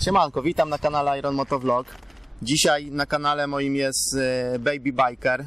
Siemanko, witam na kanale Iron Motovlog. Dzisiaj na kanale moim jest e, Baby Biker.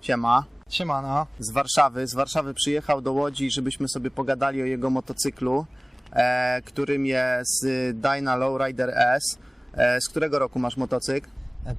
Siema. Siemano. Z Warszawy. Z Warszawy przyjechał do Łodzi, żebyśmy sobie pogadali o jego motocyklu, e, którym jest e, Dyna Lowrider S. E, z którego roku masz motocykl?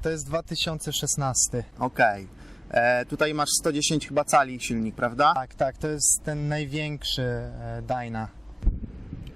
To jest 2016. Okej. E, Tutaj masz 110 chyba cali silnik, prawda? Tak, tak, to jest ten największy e, Dyna.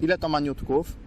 Ile to ma niutków?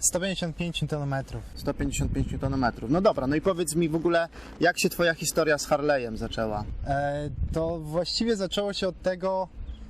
155 Nm. 155 Nm. No dobra, no i powiedz mi w ogóle, jak się twoja historia z Harley'em zaczęła? E, to właściwie zaczęło się od tego,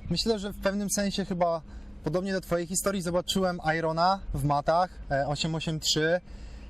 myślę, że w pewnym sensie chyba podobnie do Twojej historii zobaczyłem Irona w matach e, 883.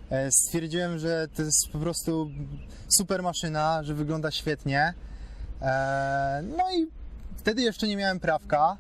E, stwierdziłem, że to jest po prostu super maszyna, że wygląda świetnie. E, no i wtedy jeszcze nie miałem prawka,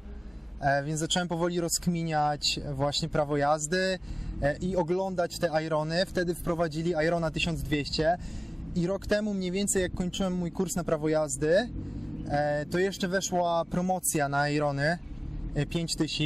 e, więc zacząłem powoli rozkminiać właśnie prawo jazdy e, i oglądać te Irony. Wtedy wprowadzili Irona 1200 i rok temu mniej więcej jak kończyłem mój kurs na prawo jazdy, e, to jeszcze weszła promocja na Irony e, 5000.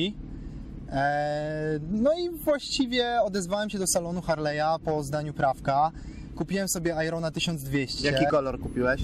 E, No i właściwie odezwałem się do salonu Harley'a po zdaniu prawka. Kupiłem sobie Irona 1200. Jaki kolor kupiłeś?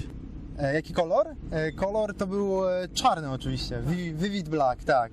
E, Jaki kolor? E, Kolor to był e, czarny oczywiście, Vi- Vivid Black, tak.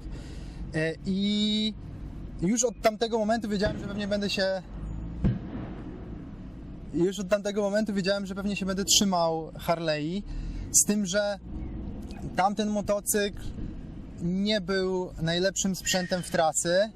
E, I już od tamtego momentu wiedziałem, że pewnie będę się... Już od tamtego momentu wiedziałem, że pewnie się będę trzymał Harley, z tym, że tamten motocykl nie był najlepszym sprzętem w trasy,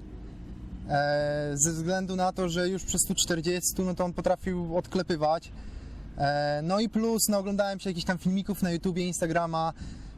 e, ze względu na to, że już przy 140 no to on potrafił odklepywać. E, No i plus, no, oglądałem się jakichś tam filmików na YouTubie, Instagrama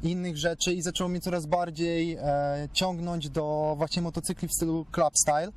innych rzeczy i zaczęło mnie coraz bardziej e, ciągnąć do właśnie motocykli w stylu club style.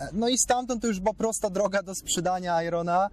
E, No i stamtąd to już była prosta droga do sprzedania Irona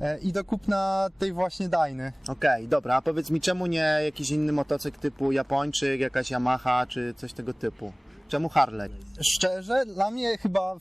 e, i do kupna tej właśnie Dajny. Okej, dobra, a powiedz mi, czemu nie jakiś inny motocykl typu Japończyk, jakaś Yamaha, czy coś tego typu? Czemu Harley? Szczerze, dla mnie chyba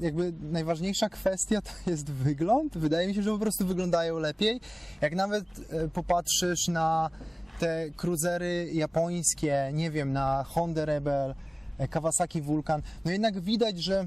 jakby najważniejsza kwestia to jest wygląd. Wydaje mi się, że po prostu wyglądają lepiej. Jak nawet e, popatrzysz na te cruisery japońskie, nie wiem, na Honda Rebel, e, Kawasaki Vulcan, no jednak widać, że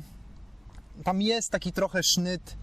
tam jest taki trochę sznyt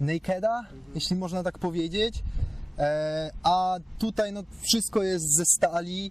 nakeda, jeśli można tak powiedzieć. E, a tutaj no, wszystko jest ze stali,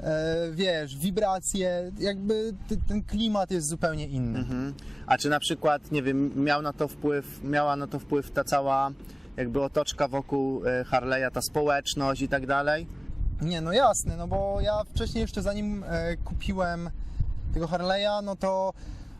e, wiesz, wibracje, jakby ty, ten klimat jest zupełnie inny. Mhm. A czy na przykład, nie wiem, miał na to wpływ, miała na to wpływ ta cała jakby otoczka wokół e, Harley'a, ta społeczność i tak dalej? Nie, no jasne, no bo ja wcześniej jeszcze zanim e, kupiłem tego Harley'a, no to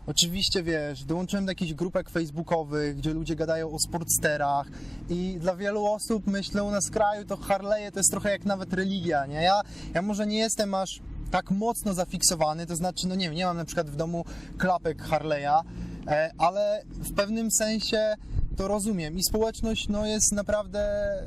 oczywiście, wiesz, dołączyłem do jakichś grupek facebookowych, gdzie ludzie gadają o sportsterach i dla wielu osób, nas w kraju to Harley'e to jest trochę jak nawet religia, nie? Ja, ja może nie jestem aż tak mocno zafiksowany, to znaczy, no nie wiem, nie mam na przykład w domu klapek Harley'a, e, ale w pewnym sensie to rozumiem i społeczność no, jest naprawdę e,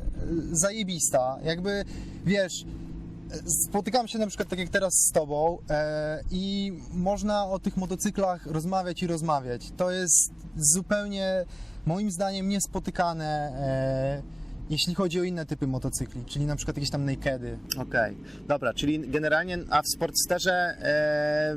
zajebista. Jakby, wiesz, spotykam się na przykład tak jak teraz z tobą e, i można o tych motocyklach rozmawiać i rozmawiać. To jest zupełnie moim zdaniem niespotykane, e, jeśli chodzi o inne typy motocykli, czyli na przykład jakieś tam nakedy. Okej, dobra, czyli generalnie, a w Sportsterze e,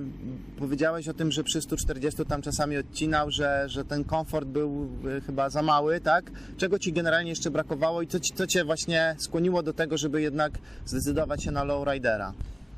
powiedziałeś o tym, że przy 140 tam czasami odcinał, że, że ten komfort był e, chyba za mały, tak? Czego Ci generalnie jeszcze brakowało i co, ci, co Cię właśnie skłoniło do tego, żeby jednak zdecydować się na lowridera?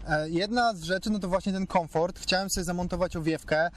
E, Jedna z rzeczy, no to właśnie ten komfort. Chciałem sobie zamontować owiewkę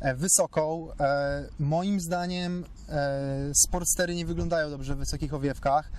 e, wysoką. E, Moim zdaniem sportstery nie wyglądają dobrze w wysokich owiewkach,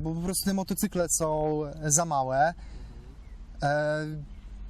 bo po prostu te motocykle są za małe. E,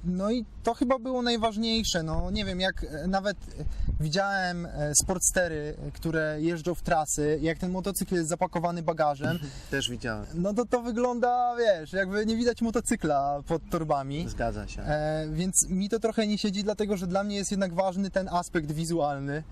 No i to chyba było najważniejsze. No nie wiem, jak e, nawet e, widziałem e, sportstery, e, które jeżdżą w trasy, jak ten motocykl jest zapakowany bagażem, Też widziałem, no to to wygląda, wiesz, jakby nie widać motocykla pod torbami. zgadza się. E, więc mi to trochę nie siedzi, dlatego że dla mnie jest jednak ważny ten aspekt wizualny.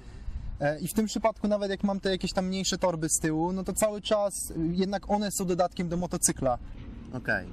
E, I w tym przypadku, nawet jak mam te jakieś tam mniejsze torby z tyłu, no to cały czas y, jednak one są dodatkiem do motocykla. Okej.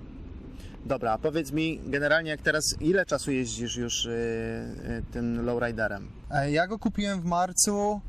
Dobra, a powiedz mi generalnie jak teraz, ile czasu jeździsz już y, y, tym lowriderem? E, ja go kupiłem w marcu.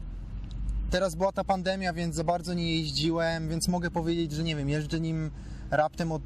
Teraz była ta pandemia, więc za bardzo nie jeździłem, więc mogę powiedzieć, że nie wiem, jeżdżę nim raptem od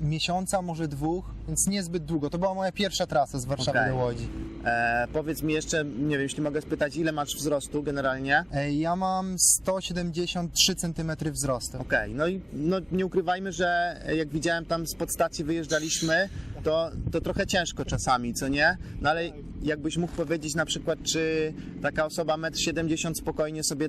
miesiąca, może dwóch, więc niezbyt długo. To była moja pierwsza trasa z Warszawy Okej. do Łodzi. E, powiedz mi jeszcze, nie wiem, jeśli mogę spytać, ile masz wzrostu generalnie? E, Ja mam 173 cm wzrostu. Okej, no i no, nie ukrywajmy, że jak widziałem tam z podstacji wyjeżdżaliśmy, to, to trochę ciężko czasami, co nie? No ale jakbyś mógł powiedzieć na przykład, czy taka osoba 1,70 m spokojnie sobie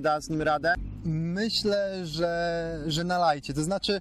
da z nim radę? Myślę, że, że na lajcie. To znaczy,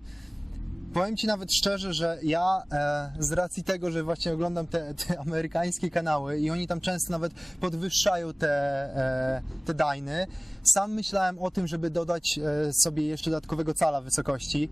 powiem Ci nawet szczerze, że ja e, z racji tego, że właśnie oglądam te, te amerykańskie kanały i oni tam często nawet podwyższają te, e, te dajny, sam myślałem o tym, żeby dodać e, sobie jeszcze dodatkowego cala wysokości,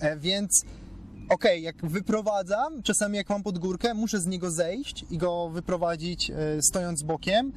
e, więc Okej, jak wyprowadzam, czasami jak mam pod górkę, muszę z niego zejść i go wyprowadzić e, stojąc bokiem,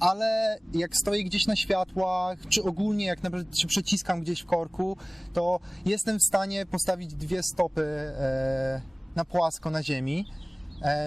ale jak stoję gdzieś na światłach, czy ogólnie jak na się przeciskam gdzieś w korku, to jestem w stanie postawić dwie stopy e, na płasko na ziemi, e,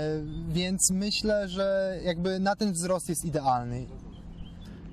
więc myślę, że jakby na ten wzrost jest idealny.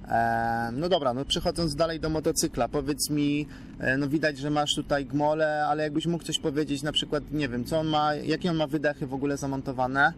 E, no dobra, no przechodząc dalej do motocykla, powiedz mi, e, no widać, że masz tutaj gmole, ale jakbyś mógł coś powiedzieć, na przykład, nie wiem, co on ma, jakie on ma wydechy w ogóle zamontowane?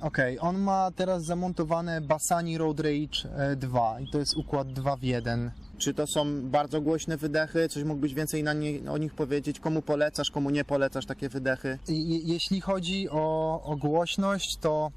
Okej, on ma teraz zamontowane Bassani Road Rage e, 2 i to jest układ 2 w 1. Czy to są bardzo głośne wydechy? Coś mógłbyś więcej na nie, o nich powiedzieć? Komu polecasz, komu nie polecasz takie wydechy? Je- Jeśli chodzi o, o głośność, to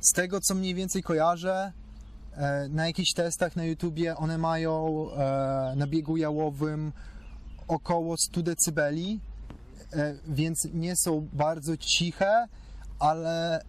z tego co mniej więcej kojarzę, e, na jakichś testach na YouTubie one mają e, na biegu jałowym około 100 decybeli, e, więc nie są bardzo ciche, ale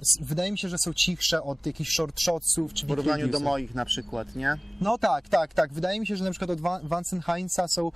s- wydaje mi się, że są cichsze od jakichś short shotsów czy W porównaniu do moich na przykład, nie? No tak, tak, tak. Wydaje mi się, że na przykład od Van- Vansenheinza są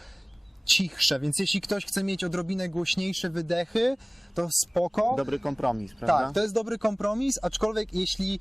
cichsze, więc jeśli ktoś chce mieć odrobinę głośniejsze wydechy, to spoko. Dobry kompromis, prawda? tak, to jest dobry kompromis, aczkolwiek jeśli,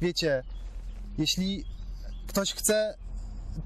wiecie, jeśli ktoś chce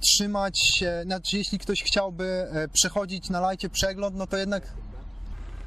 trzymać się, znaczy jeśli ktoś chciałby e, przechodzić na lajcie przegląd, no to jednak,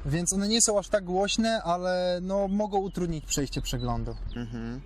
więc one nie są aż tak głośne, ale no mogą utrudnić przejście przeglądu. Mhm.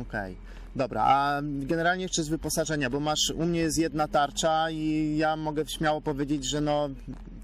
Okej. Dobra, a generalnie jeszcze z wyposażenia, bo masz, u mnie jest jedna tarcza i ja mogę śmiało powiedzieć, że no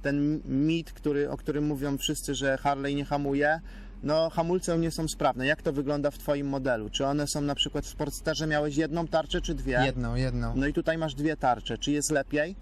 ten mit, który, o którym mówią wszyscy, że Harley nie hamuje, no hamulce u mnie są sprawne. Jak to wygląda w Twoim modelu? Czy one są na przykład w Sportsterze miałeś jedną tarczę czy dwie? Jedną, jedną. No i tutaj masz dwie tarcze. Czy jest lepiej?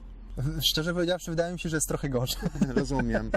Szczerze powiedziawszy, wydaje mi się, że jest trochę gorzej. Rozumiem.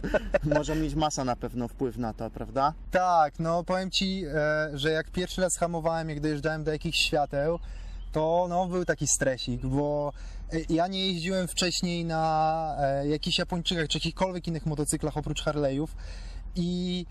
Może mieć masa na pewno wpływ na to, prawda? Tak, no powiem ci, e, że jak pierwszy raz hamowałem, jak dojeżdżałem do jakichś świateł, to no, był taki stresik, bo e, ja nie jeździłem wcześniej na e, jakichś Japończykach czy jakichkolwiek innych motocyklach oprócz Harley'ów i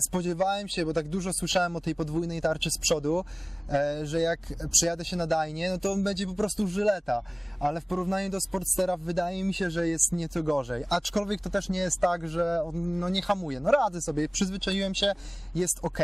spodziewałem się, bo tak dużo słyszałem o tej podwójnej tarczy z przodu, e, że jak przejadę się na dajnie, no to będzie po prostu żyleta, ale w porównaniu do Sportstera wydaje mi się, że jest nieco gorzej, aczkolwiek to też nie jest tak, że no, nie hamuje, no radzę sobie, przyzwyczaiłem się, jest ok,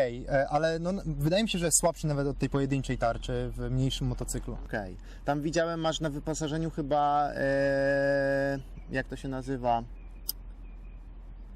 ale no, wydaje mi się, że jest słabszy nawet od tej pojedynczej tarczy w mniejszym motocyklu. Okej. Tam widziałem, masz na wyposażeniu chyba, e, jak to się nazywa?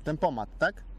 Tempomat, tak?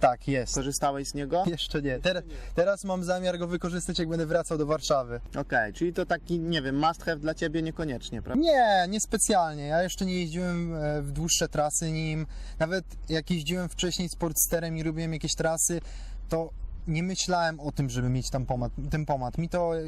Tak, jest. Korzystałeś z niego? Jeszcze nie. Teraz, teraz mam zamiar go wykorzystać, jak będę wracał do Warszawy. Okej, czyli to taki, nie wiem, must have dla Ciebie niekoniecznie, prawda? Nie, niespecjalnie. Ja jeszcze nie jeździłem e, w dłuższe trasy nim. Nawet jak jeździłem wcześniej sportsterem i robiłem jakieś trasy, to nie myślałem o tym, żeby mieć tam pomad, tempomat. Mi to e,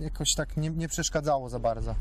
jakoś tak nie, nie przeszkadzało za bardzo.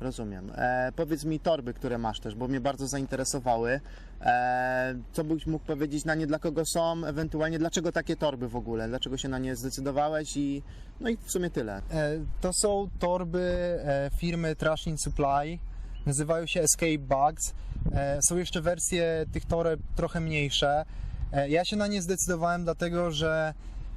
Rozumiem. E, powiedz mi torby, które masz też, bo mnie bardzo zainteresowały. E, co byś mógł powiedzieć na nie, dla kogo są, ewentualnie dlaczego takie torby w ogóle? Dlaczego się na nie zdecydowałeś i no i w sumie tyle. E, To są torby e, firmy Trash in Supply. Nazywają się Escape Bugs. E, Są jeszcze wersje tych toreb trochę mniejsze. E, Ja się na nie zdecydowałem, dlatego że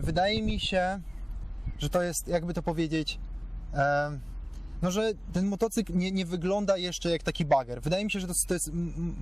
wydaje mi się, że to jest, jakby to powiedzieć, no, że ten motocykl nie, nie wygląda jeszcze jak taki bager. Wydaje mi się, że to, to jest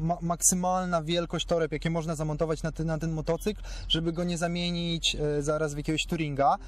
ma, maksymalna wielkość toreb, jakie można zamontować na, ten- na ten motocykl, żeby go nie zamienić e, zaraz w jakiegoś Touringa.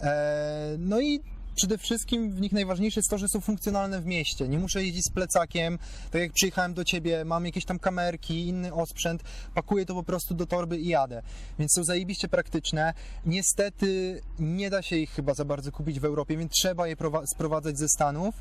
E, no i przede wszystkim w nich najważniejsze jest to, że są funkcjonalne w mieście. Nie muszę jeździć z plecakiem. Tak jak przyjechałem do ciebie, mam jakieś tam kamerki, inny osprzęt, pakuję to po prostu do torby i jadę. Więc są zajebiście praktyczne. Niestety nie da się ich chyba za bardzo kupić w Europie, więc trzeba je prowa- sprowadzać ze Stanów.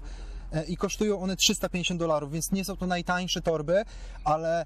E, I kosztują one 350 dolarów, więc nie są to najtańsze torby, ale e,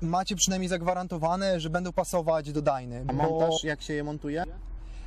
macie przynajmniej zagwarantowane, że będą pasować do Dajny. A montaż, jak się je montuje?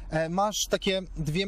E, masz takie dwie,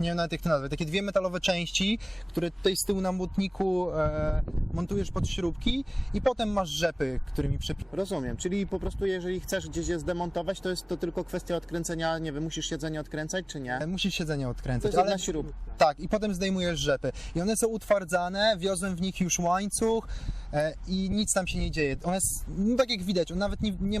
nie wiem nawet jak to nazwać, takie dwie metalowe części, które tutaj z tyłu na błotniku e, montujesz pod śrubki i potem masz rzepy, którymi przepi... Rozumiem, czyli po prostu jeżeli chcesz gdzieś je zdemontować, to jest to tylko kwestia odkręcenia, nie wiem, musisz siedzenie odkręcać czy nie? e, Musisz siedzenie To odkręcać, jest jedna śrubka. Tak, i potem zdejmujesz rzepy. I one są utwardzane, wiozłem w nich już łańcuch e, i nic tam się nie dzieje. One, no tak jak widać, on nawet nie, nie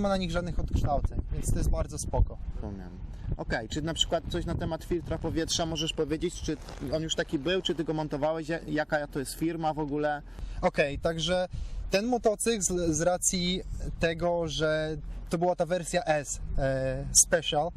ma na nich żadnych odkształceń, więc to jest bardzo spoko. Rozumiem. Okej, czy na przykład coś na temat filtra powietrza możesz powiedzieć, czy on już taki był, czy ty go montowałeś, Ja- jaka to jest firma w ogóle? Okej, także ten motocykl z, racji tego, że to była ta wersja S e, Special,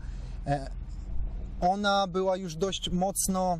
e, ona była już dość mocno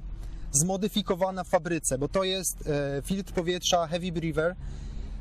zmodyfikowana w fabryce, bo to jest e, filtr powietrza Heavy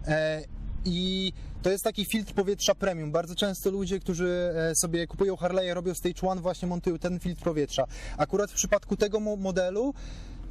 e, i to jest taki filtr powietrza premium. Bardzo często ludzie, którzy e, sobie kupują Harley'e, robią Stage 1, właśnie montują ten filtr powietrza. Akurat w przypadku tego mo- modelu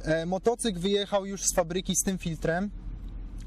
e, motocykl wyjechał już z fabryki z tym filtrem.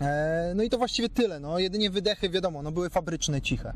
E, No i to właściwie tyle. No, jedynie wydechy, wiadomo, no były fabryczne, ciche.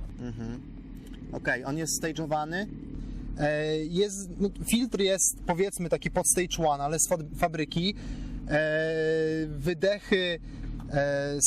Okej, on jest stage'owany, Jest, no, filtr jest powiedzmy taki pod stage one, ale z fa- fabryki. Wydechy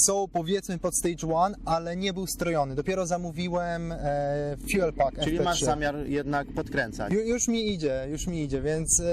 są powiedzmy pod stage one, ale nie był strojony. Dopiero zamówiłem e, fuel pack czyli FP3. masz zamiar jednak podkręcać. Ju, już mi idzie, już mi idzie, więc e,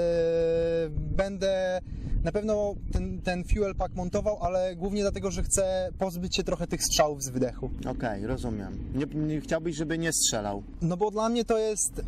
będę na pewno ten, ten fuel pack montował, ale głównie dlatego, że chcę pozbyć się trochę tych strzałów z wydechu. Okej, rozumiem. Nie, nie chciałbyś, żeby nie strzelał. No bo dla mnie to jest.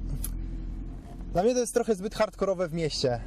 Dla mnie to jest trochę zbyt hardkorowe w mieście.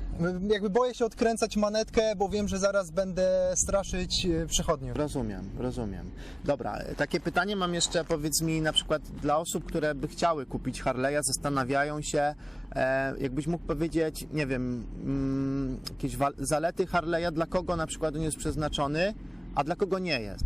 Jakby boję się odkręcać manetkę, bo wiem, że zaraz będę straszyć e, przechodniów. Rozumiem, rozumiem. Dobra, e, takie pytanie mam jeszcze, powiedz mi na przykład dla osób, które by chciały kupić Harley'a, zastanawiają się, e, jakbyś mógł powiedzieć, nie wiem, mm, jakieś zalety Harley'a, dla kogo na przykład on jest przeznaczony, a dla kogo nie jest.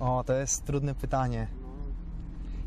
O, to jest trudne pytanie.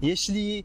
Jeśli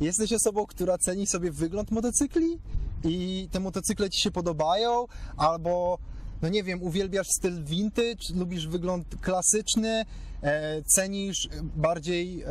jesteś osobą, która ceni sobie wygląd motocykli i te motocykle ci się podobają, albo no nie wiem, uwielbiasz styl vintage, lubisz wygląd klasyczny, e, cenisz bardziej e,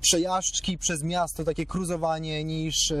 przejażdżki przez miasto, takie cruzowanie niż e,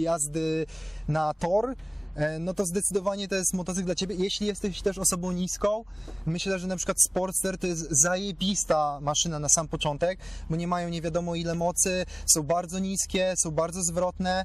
jazdy na tor, e, no to zdecydowanie to jest motocykl dla Ciebie. Jeśli jesteś też osobą niską, myślę, że na przykład Sportster to jest zajebista maszyna na sam początek, bo nie mają nie wiadomo ile mocy, są bardzo niskie, są bardzo zwrotne,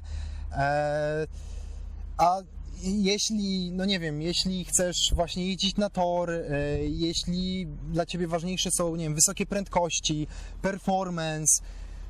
e, a jeśli, no nie wiem, jeśli chcesz właśnie jeździć na tor, e, jeśli dla Ciebie ważniejsze są, nie wiem, wysokie prędkości, performance,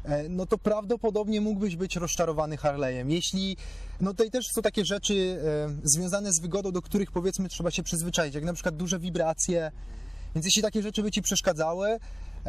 e, no to prawdopodobnie mógłbyś być rozczarowany Harley'em. Jeśli, no tutaj też są takie rzeczy e, związane z wygodą, do których powiedzmy trzeba się przyzwyczaić, jak na przykład duże wibracje, więc jeśli takie rzeczy by Ci przeszkadzały,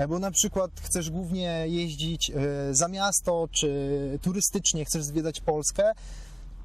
bo na przykład chcesz głównie jeździć za miasto, czy turystycznie chcesz zwiedzać Polskę,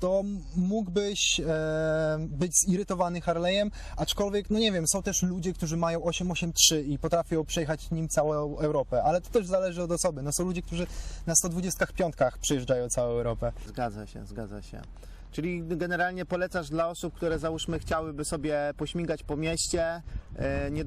to mógłbyś e, być zirytowany Harley'em, aczkolwiek, no nie wiem, są też ludzie, którzy mają 883 i potrafią przejechać nim całą Europę, ale to też zależy od osoby. No są ludzie, którzy na 125 przejeżdżają całą Europę. Zgadza się, zgadza się. Czyli generalnie polecasz dla osób, które załóżmy chciałyby sobie pośmigać po mieście, e, nie,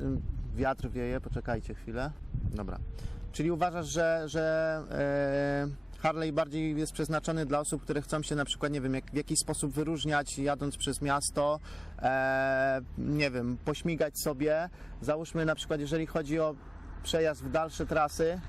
ym, wiatr wieje, poczekajcie chwilę. Dobra. Czyli uważasz, że, że e, Harley bardziej jest przeznaczony dla osób, które chcą się na przykład, nie wiem, jak, w jakiś sposób wyróżniać jadąc przez miasto, e, nie wiem, pośmigać sobie. Załóżmy na przykład, jeżeli chodzi o przejazd w dalsze trasy,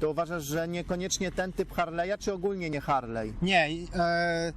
to uważasz, że niekoniecznie ten typ Harley'a, czy ogólnie nie Harley? Nie, e,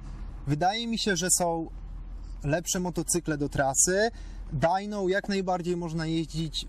wydaje mi się, że są lepsze motocykle do trasy. Dyno jak najbardziej można jeździć e,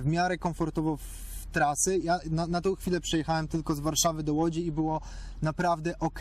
w miarę komfortowo w trasy. Ja na, na tą chwilę przejechałem tylko z Warszawy do Łodzi i było naprawdę ok.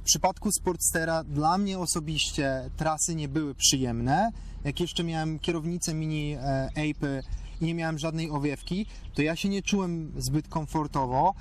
W przypadku Sportstera dla mnie osobiście trasy nie były przyjemne. Jak jeszcze miałem kierownicę mini e, Ape i nie miałem żadnej owiewki, to ja się nie czułem zbyt komfortowo,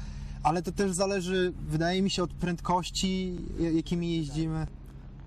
ale to też zależy, wydaje mi się, od prędkości, ja- jakimi jeździmy.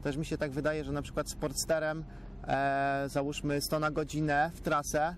Też mi się tak wydaje, że na przykład sportsterem e, załóżmy 100 na godzinę w trasę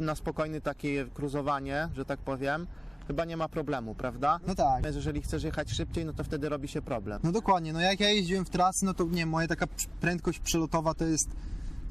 na spokojne takie cruzowanie, że tak powiem, chyba nie ma problemu, prawda? No tak. Natomiast jeżeli chcesz jechać szybciej, no to wtedy robi się problem. No dokładnie, no jak ja jeździłem w trasy, no to nie, moja taka pr- prędkość przelotowa to jest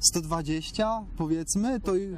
120 powiedzmy, to i-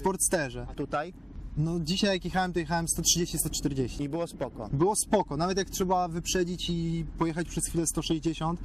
Sportsterze. A tutaj No dzisiaj jak jechałem, to jechałem 130-140. I było spoko. Było spoko, nawet jak trzeba wyprzedzić i pojechać przez chwilę 160, e,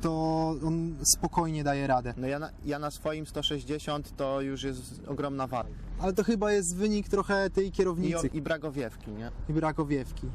to on spokojnie daje radę. No ja na, ja na swoim 160 to już jest ogromna wada. Ale to chyba jest wynik trochę tej I, kierownicy I brak owiewki, nie? i brak owiewki.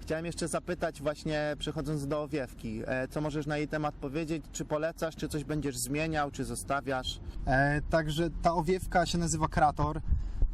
Chciałem jeszcze zapytać właśnie, przechodząc do owiewki, e, co możesz na jej temat powiedzieć? Czy polecasz, czy coś będziesz zmieniał, czy zostawiasz? E, także ta owiewka się nazywa Krator.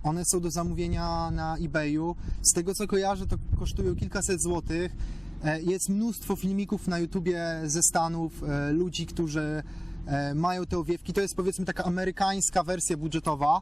One są do zamówienia na eBayu. Z tego co kojarzę, to kosztują kilkaset złotych. E, jest mnóstwo filmików na YouTubie ze Stanów, e, ludzi, którzy e, mają te owiewki. To jest powiedzmy taka amerykańska wersja budżetowa.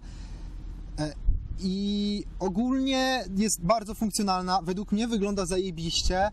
I ogólnie jest bardzo funkcjonalna. Według mnie wygląda zajebiście.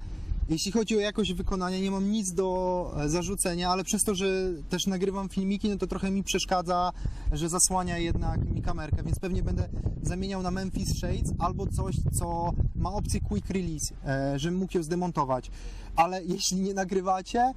Jeśli chodzi o jakość wykonania, nie mam nic do e, zarzucenia, ale przez to, że też nagrywam filmiki, no to trochę mi przeszkadza, że zasłania jednak mi kamerkę, więc pewnie będę zamieniał na Memphis Shades albo coś, co ma opcję Quick Release, e, żebym mógł ją zdemontować. Ale jeśli nie nagrywacie e,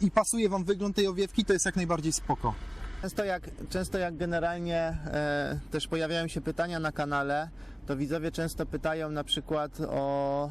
i pasuje Wam wygląd tej owiewki, to jest jak najbardziej spoko. Często jak, często jak generalnie e, też pojawiają się pytania na kanale, to widzowie często pytają na przykład o,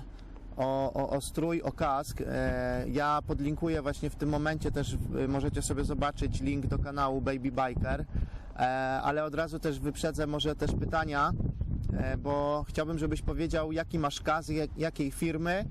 o, o, o strój, o kask. E, ja podlinkuję właśnie w tym momencie też, możecie sobie zobaczyć link do kanału Baby Biker, e, ale od razu też wyprzedzę może też pytania, e, bo chciałbym, żebyś powiedział jaki masz kask, jak, jakiej firmy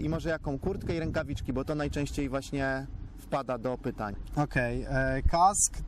i może jaką kurtkę i rękawiczki, bo to najczęściej właśnie wpada do pytań. Okej, e, kask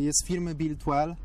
jest firmy Buildwell,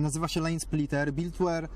nazywa się Lane Splitter. Buildwell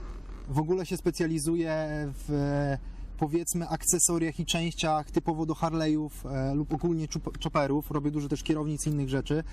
w ogóle się specjalizuje w powiedzmy akcesoriach i częściach typowo do Harley'ów e, lub ogólnie chopperów. Robię dużo też kierownic i innych rzeczy.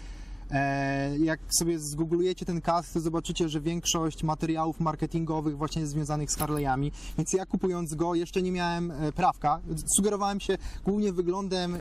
E, Jak sobie zgooglujecie ten kask, to zobaczycie, że większość materiałów marketingowych właśnie jest związanych z Harley'ami. Więc ja kupując go jeszcze nie miałem e, prawka. Sugerowałem się głównie wyglądem, e,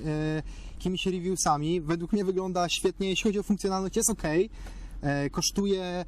jakimiś reviewsami. Według mnie wygląda świetnie. Jeśli chodzi o funkcjonalność, jest ok. E, Kosztuje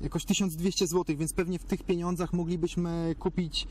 jakoś 1200 zł, więc pewnie w tych pieniądzach moglibyśmy kupić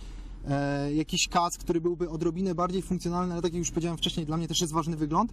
e, jakiś kask, który byłby odrobinę bardziej funkcjonalny, ale tak jak już powiedziałem wcześniej, dla mnie też jest ważny wygląd.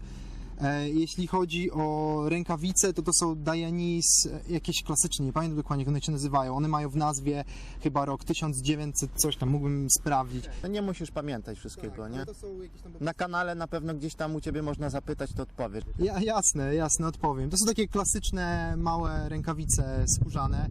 E, Jeśli chodzi o rękawice, to to są Dianis, e, jakieś klasyczne, nie pamiętam dokładnie jak one się nazywają. One mają w nazwie chyba rok 1900, coś tam, mógłbym sprawdzić. No nie musisz pamiętać wszystkiego, nie? to są jakieś tam Na kanale na pewno gdzieś tam u Ciebie można zapytać, to odpowiesz. Ja, jasne, jasne, odpowiem. To są takie klasyczne, małe rękawice skórzane.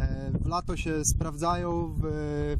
E, W lato się sprawdzają, w,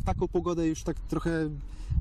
w taką pogodę już tak trochę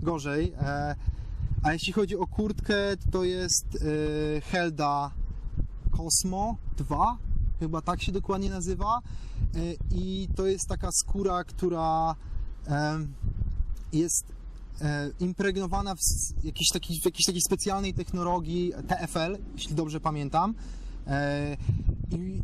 gorzej. E, A jeśli chodzi o kurtkę, to jest e, Helda Cosmo 2, chyba tak się dokładnie nazywa. I to jest taka skóra, która jest impregnowana w jakiejś takiej, w jakiejś takiej specjalnej technologii TFL, jeśli dobrze pamiętam. I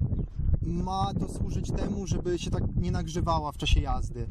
ma to służyć temu, żeby się tak nie nagrzewała w czasie jazdy.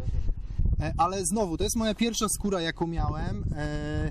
E, Ale znowu, to jest moja pierwsza skóra, jaką miałem. e,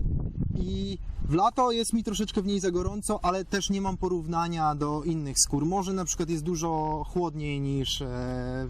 I w lato jest mi troszeczkę w niej za gorąco, ale też nie mam porównania do innych skór. Może na przykład jest dużo chłodniej niż e,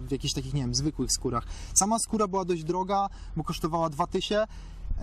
w jakichś takich, nie wiem, zwykłych skórach. Sama skóra była dość droga, bo kosztowała 2000.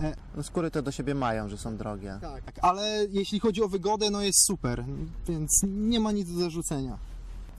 E, No, skóry to do siebie mają, że są drogie. tak, ale jeśli chodzi o wygodę, no jest super, więc nie ma nic do zarzucenia.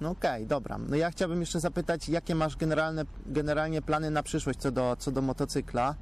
No okej, dobra. No ja chciałbym jeszcze zapytać, jakie masz generalne, generalnie plany na przyszłość co do, co do motocykla?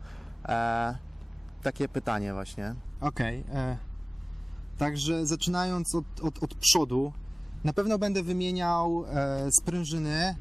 E, takie pytanie właśnie. Okej. e, Także zaczynając od, od, od przodu, na pewno będę wymieniał e, sprężyny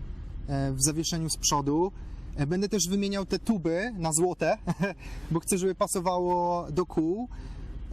e, w zawieszeniu z przodu. E, Będę też wymieniał te tuby na złote, bo chcę, żeby pasowało do kół.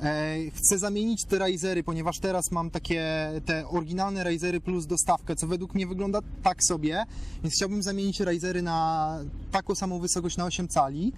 E, Chcę zamienić te risery, ponieważ teraz mam takie te oryginalne risery plus dostawkę, co według mnie wygląda tak sobie, więc chciałbym zamienić risery na taką samą wysokość na 8 cali.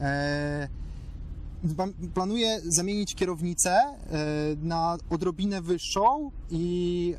E, Pla- Planuję zamienić kierownicę e, na odrobinę wyższą i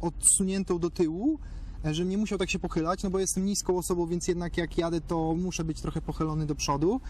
odsuniętą do tyłu, żebym nie musiał tak się pochylać, no bo jestem niską osobą, więc jednak jak jadę, to muszę być trochę pochylony do przodu.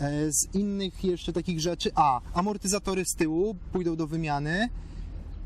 E, Z innych jeszcze takich rzeczy, a amortyzatory z tyłu pójdą do wymiany.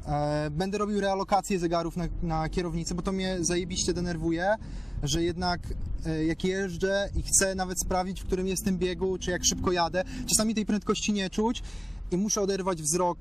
E, Będę robił realokację zegarów na, na kierownicy, bo to mnie zajebiście denerwuje, że jednak e, jak jeżdżę i chcę nawet sprawdzić, w którym jestem biegu, czy jak szybko jadę, czasami tej prędkości nie czuć i muszę oderwać wzrok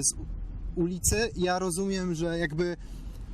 z ulicy. Ja rozumiem, że jakby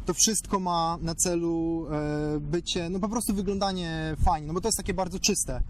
to wszystko ma na celu bycie, no po prostu wyglądanie fajnie, no bo to jest takie bardzo czyste,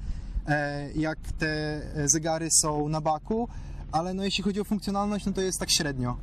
jak te e, zegary są na baku, ale no jeśli chodzi o funkcjonalność, no to jest tak średnio.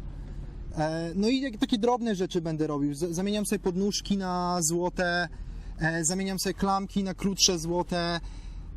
E, No i takie drobne rzeczy będę robił. Zamieniam sobie podnóżki na złote, e, zamieniam sobie klamki na krótsze złote.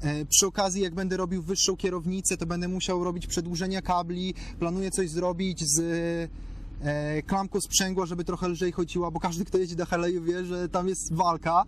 E, Przy okazji, jak będę robił wyższą kierownicę, to będę musiał robić przedłużenia kabli. Planuję coś zrobić z e, klamką sprzęgła, żeby trochę lżej chodziła, bo każdy, kto jeździ na Harley'u wie, że tam jest walka.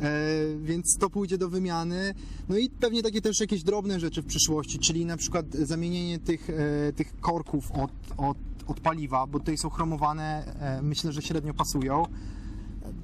E, więc to pójdzie do wymiany. No i pewnie takie też jakieś drobne rzeczy w przyszłości, czyli na przykład zamienienie tych, e, tych korków od, od, od paliwa, bo tutaj są chromowane, e, myślę, że średnio pasują.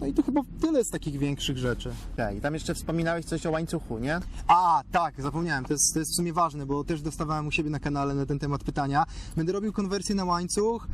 No i to chyba tyle z takich większych rzeczy. Okej, tam jeszcze wspominałeś coś o łańcuchu, nie? A, tak, zapomniałem, to jest, to jest w sumie ważne, bo też dostawałem u siebie na kanale na ten temat pytania. Będę robił konwersję na łańcuch.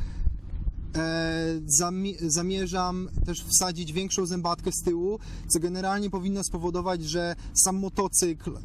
E, zamie- zamierzam też wsadzić większą zębatkę z tyłu, co generalnie powinno spowodować, że sam motocykl e,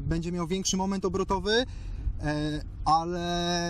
będzie miał większy moment obrotowy, ale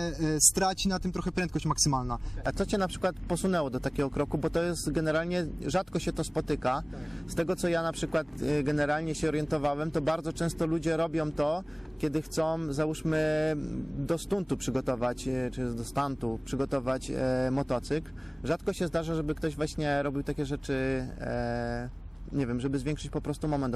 e, straci na tym trochę prędkość maksymalna. A co Cię na przykład posunęło do takiego kroku, bo to jest generalnie, rzadko się to spotyka. Z tego co ja na przykład y, generalnie się orientowałem, to bardzo często ludzie robią to, kiedy chcą, załóżmy, do stuntu przygotować, czy do stantu przygotować e, motocykl. Rzadko się zdarza, żeby ktoś właśnie robił takie rzeczy, e, nie wiem, żeby zwiększyć po prostu moment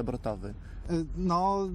obrotowy. E, No,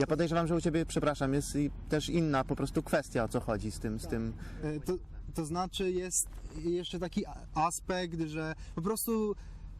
Ja podejrzewam, że u Ciebie, przepraszam, jest i też inna po prostu kwestia, o co chodzi z tym, z tym E, To, to znaczy jest jeszcze taki aspekt, że po prostu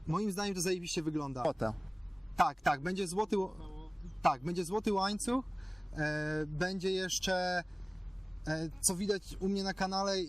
moim zdaniem to zajebiście wygląda. foto. Tak, tak, będzie złoty, tak, będzie złoty łańcuch, e, będzie jeszcze, e, co widać u mnie na kanale, e,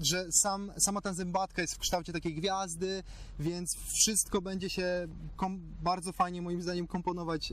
że sam, sama ta zębatka jest w kształcie takiej gwiazdy, więc wszystko będzie się kom, bardzo fajnie moim zdaniem komponować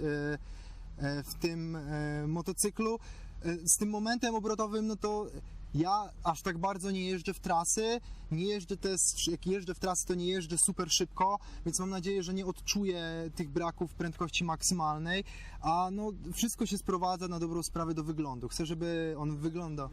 w tym e, motocyklu. E, Z tym momentem obrotowym, no to ja aż tak bardzo nie jeżdżę w trasy, nie jeżdżę też, jak jeżdżę w trasy, to nie jeżdżę super szybko, więc mam nadzieję, że nie odczuję tych braków prędkości maksymalnej, a no wszystko się sprowadza na dobrą sprawę do wyglądu. Chcę, żeby on wyglądał.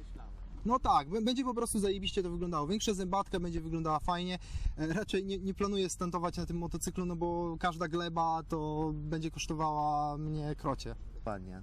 No tak, będzie po prostu zajebiście to wyglądało. Większa zębatka będzie wyglądała fajnie. E, Raczej nie, nie planuję stantować na tym motocyklu, no bo każda gleba to będzie kosztowała mnie krocie. Dokładnie.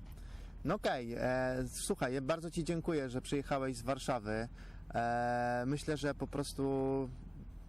No okej, e, słuchaj, bardzo Ci dziękuję, że przyjechałeś z Warszawy. E, myślę, że po prostu,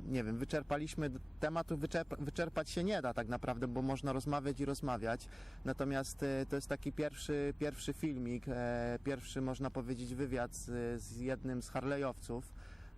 nie wiem, wyczerpaliśmy tematu, wyczerp, wyczerpać się nie da tak naprawdę, bo można rozmawiać i rozmawiać. Natomiast e, to jest taki pierwszy, pierwszy filmik, e, pierwszy można powiedzieć wywiad z, z jednym z Harley'owców.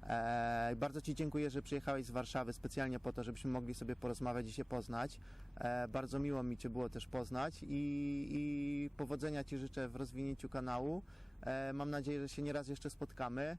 E, bardzo Ci dziękuję, że przyjechałeś z Warszawy specjalnie po to, żebyśmy mogli sobie porozmawiać i się poznać. E, bardzo miło mi Cię było też poznać i, i powodzenia Ci życzę w rozwinięciu kanału. Mam nadzieję, że się nieraz jeszcze spotkamy.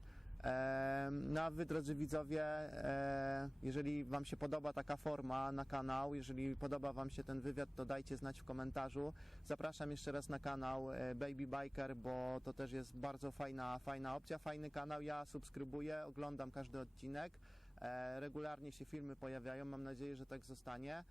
No a Wy, drodzy widzowie, e, jeżeli Wam się podoba taka forma na kanał, jeżeli podoba Wam się ten wywiad, to dajcie znać w komentarzu. Zapraszam jeszcze raz na kanał e, Baby Biker, bo to też jest bardzo fajna, fajna opcja, fajny kanał. Ja subskrybuję, oglądam każdy odcinek. E, regularnie się filmy pojawiają, mam nadzieję, że tak zostanie.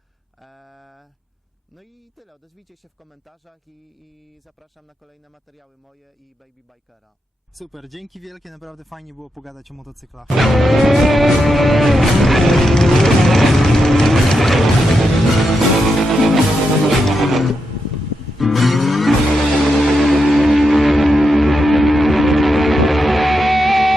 No i tyle. Odezwijcie się w komentarzach i, i zapraszam na kolejne materiały moje i Baby Bikera. Super, dzięki wielkie, naprawdę fajnie było pogadać o motocyklach.